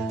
Hello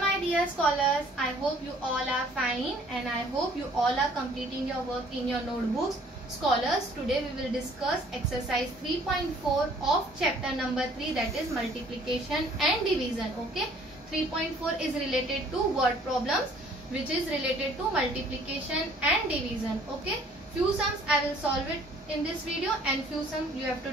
my dear scholars, I hope you all are fine and I hope you all are completing your work in your notebooks. Scholars, today we will discuss exercise 3.4 of chapter number 3 that is multiplication and division. Okay, 3.4 is related to word problems which is related to multiplication and division. Okay, few sums I will solve it in this video and few sums you have to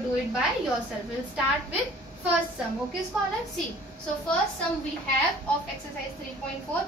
do it by yourself. We will start with first sum. Okay scholars, see. So first sum we have of exercise 3.4.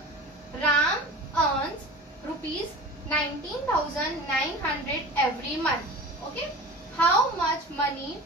Ram earns rupees 19,900 every month. Okay. How much money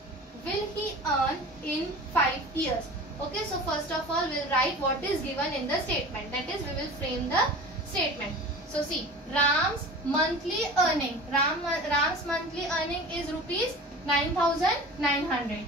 will he earn in 5 years? Okay. So first of all we'll write what is given in the statement. That is we will frame the statement. So see Ram's monthly earning. Ram, Ram's monthly earning is rupees 9,900.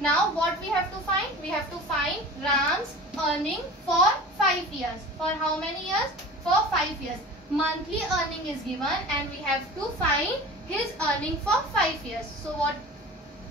Now what we have to find? We have to find Ram's earning for 5 years. For how many years? For 5 years. Monthly earning is given and we have to find his earning for 5 years. So what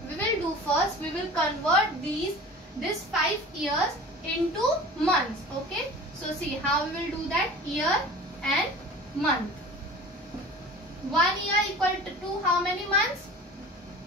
we will do first? We will convert these this 5 years into months. Okay. So see how we will do that? Year and month. 1 year equal to how many months?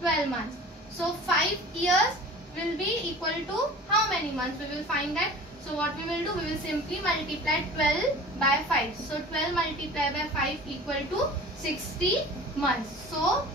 12 months. So 5 years will be equal to how many months? We will find that. So what we will do? We will simply multiply 12 by 5. So 12 multiplied by 5 equal to 60 months. So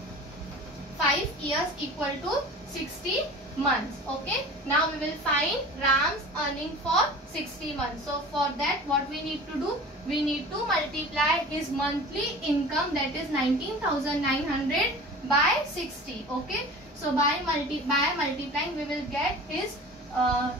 5 years equal to 60 months. Okay. Now we will find Ram's earning for 60 months. So for that what we need to do? We need to multiply his monthly income that is 19,900 by 60. Okay. So by multi by multiplying we will get his uh,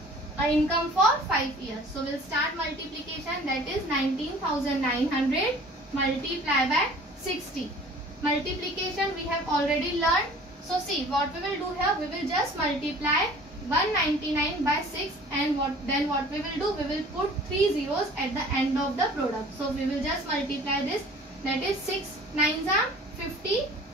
income for 5 years. So we'll start multiplication that is 19,900 multiply by 60. Multiplication we have already learned. So see what we will do here we will just multiply 199 by 6 and what then what we will do we will put 3 zeros at the end of the product. So we will just multiply this that is 6 9s are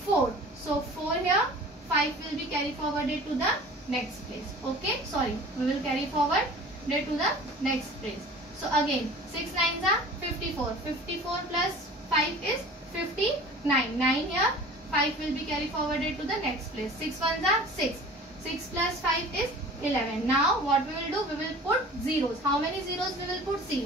54. So 4 here 5 will be carried forwarded to the next place. Okay, sorry, we will carry forward to the next place. So again, 6 9s are 54. 54 plus 5 is 59. 9 here, 5 will be carried forwarded to the next place. 6 1s are 6. 6 plus 5 is 11. Now what we will do? We will put zeros. How many zeros we will put? See,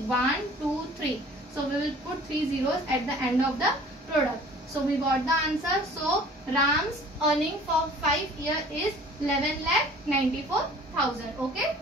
1, 2, 3. So we will put 3 zeros at the end of the product. So we got the answer. So Ram's earning for 5 year is 11 lakh 94,000. Okay.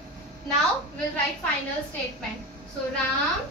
Now we will write final statement. So Ram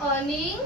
earning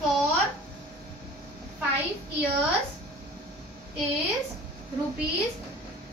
for 5 years is rupees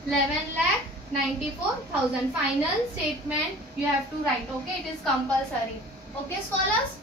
11 lakh 94,000. Final statement you have to write. Okay. It is compulsory. Okay scholars.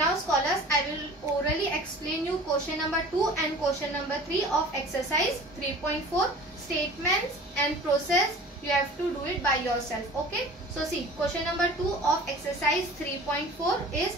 Now scholars, I will orally explain you question number 2 and question number 3 of exercise 3.4 statements and process. You have to do it by yourself. Okay. So see question number 2 of exercise 3.4 is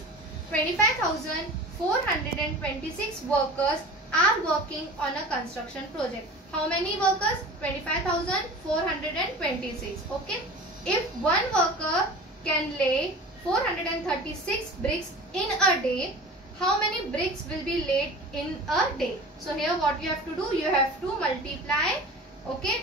25,426 workers are working on a construction project. How many workers? 25,426. Okay. If one worker can lay 436 bricks in a day, how many bricks will be laid in a day? So here what you have to do, you have to multiply okay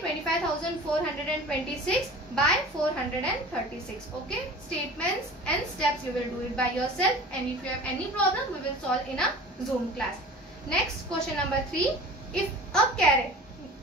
25,426 by 436 okay? Statements and steps you will do it by yourself. And if you have any problem we will solve in a zoom class. Next question number 3 if a carrot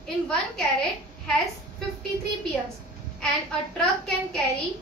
in one carrot has 53 pears and a truck can carry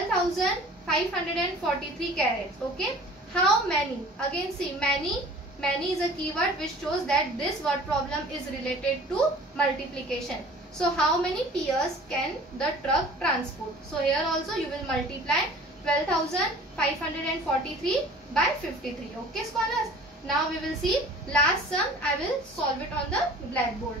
12,543 carrots okay how many again see many Many is a keyword which shows that this word problem is related to multiplication. So how many pears can the truck transport? So here also you will multiply 12,543 by 53. Okay scholars. Now we will see last sum. I will solve it on the blackboard.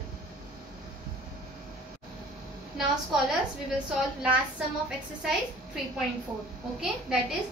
Now scholars we will solve last sum of exercise 3.4. Okay? That is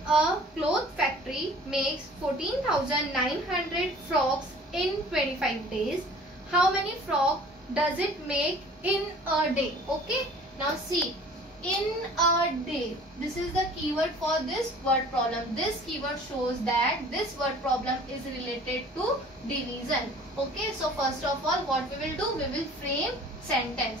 a cloth factory makes 14,900 frocks in 25 days. How many frock does it make in a day? Okay? Now see in a day this is the keyword for this word problem. This keyword shows that this word problem is related to division. Okay? So first of all what we will do? We will frame sentence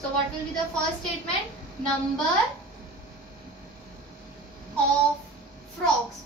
so what will be the first statement number of frogs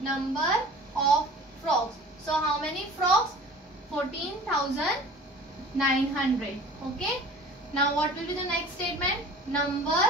number of frogs so how many frogs 14900 okay now what will be the next statement? Number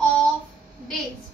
of days.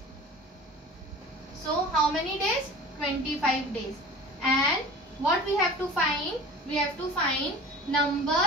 So how many days? 25 days. And what we have to find? We have to find number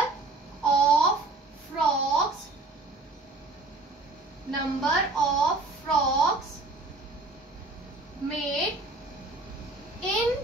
of frogs. Number of frogs made in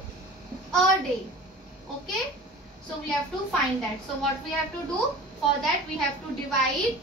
a day. Okay. So we have to find that. So what we have to do? For that we have to divide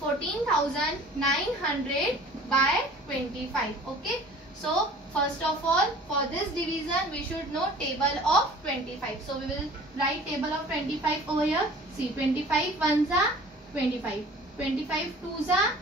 14,900 by 25. Okay. So first of all for this division we should know table of 25. So we will write table of 25 over here. See 25 ones are 25. 25 twos are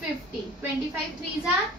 50. 25 threes are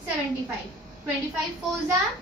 75. 25 fours are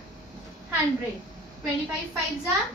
100. 25 fives are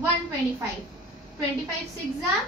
125. 25 6 are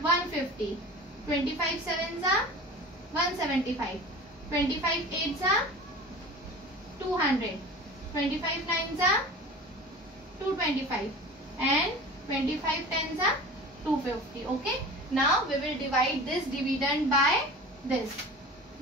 150. 25 7s are 175. 25 8s are 200. 25 9s are 225. And 25 10s are 250. Okay. Now we will divide this dividend by this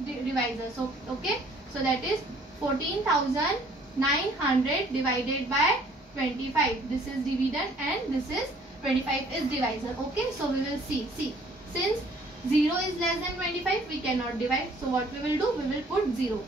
divisor. So, okay. So that is 14,900 divided by 25. This is dividend and this is 25 is divisor. Okay, so we will see. See, since 0 is less than 25, we cannot divide. So what we will do? We will put 0.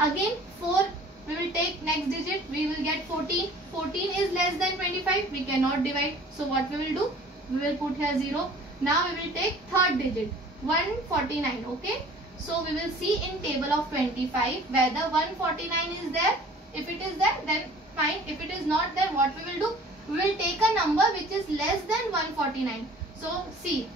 Again, 4, we will take next digit. We will get 14. 14 is less than 25. We cannot divide. So what we will do? We will put here 0. Now we will take third digit. 149. Okay. So we will see in table of 25 whether 149 is there. If it is there, then fine. If it is not there, what we will do? We will take a number which is less than 149. So see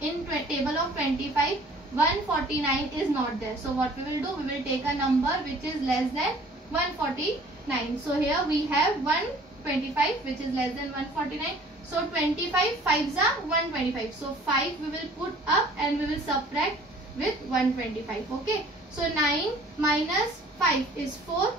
in table of 25 149 is not there. So what we will do? We will take a number which is less than 149. So here we have 125 which is less than 149. So 25 5s are 125. So 5 we will put up and we will subtract with 125. Okay. So 9 minus 5 is 4.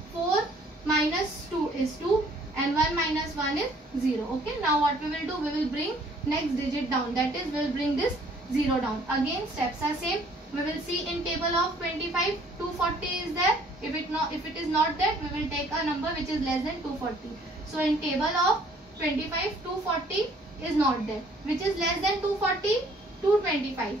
4 minus 2 is 2 and 1 minus 1 is 0 okay. Now what we will do? We will bring next digit down. That is we will bring this 0 down. Again steps are same. We will see in table of 25 240 is there. If it not if it is not there we will take a number which is less than 240 so in table of 25 240 is not there which is less than 240 225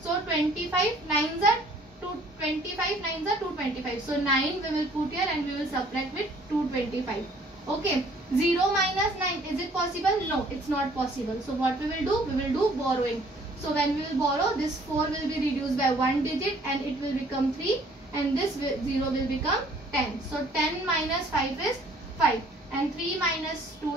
so 25 nines are 225 nines are 225 so 9 we will put here and we will subtract with 225 Okay. 0 minus 9. Is it possible? No, it's not possible. So what we will do? We will do borrowing. So when we will borrow, this 4 will be reduced by 1 digit and it will become 3 and this 0 will become 10. So 10 minus 5 is 5 and 3 minus 2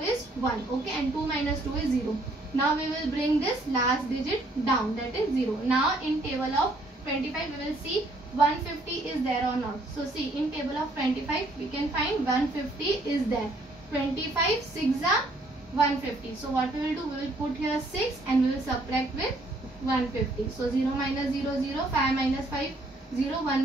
is 1. Okay and 2 minus 2 is 0. Now we will bring this last digit down that is 0. Now in table of 25 we will see 150 is there or not. So see in table of 25 we can find 150 is there. 25 6 are 150. So what we will do we will put here 6 and we will subtract with 150. So 0 minus 0 0 5 minus 5 0 1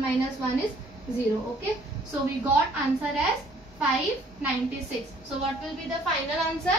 minus 1 is 0. Okay. So we got answer as 596. So what will be the final answer?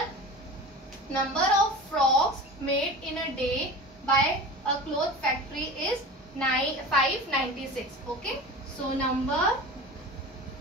Number of frogs made in a day by a cloth factory is 596 okay so number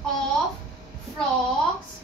of frogs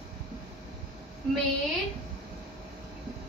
made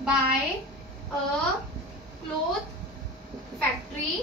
by a cloth factory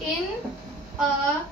in a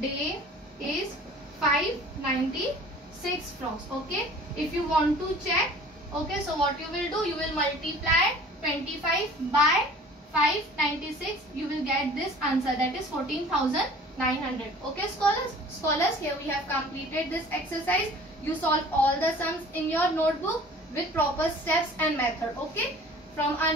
day is 596 frogs okay? If you want to check okay so what you will do you will multiply 25 by 596 you will get this answer that is 14900 okay? Scholars scholars here we have completed this exercise. You solve all the sums in your notebook with proper steps and method okay from our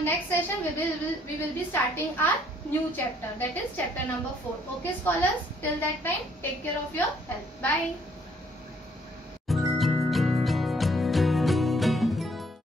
next session we will, we will be starting our new chapter that is chapter number 4 okay scholars till that time take care of your health. Bye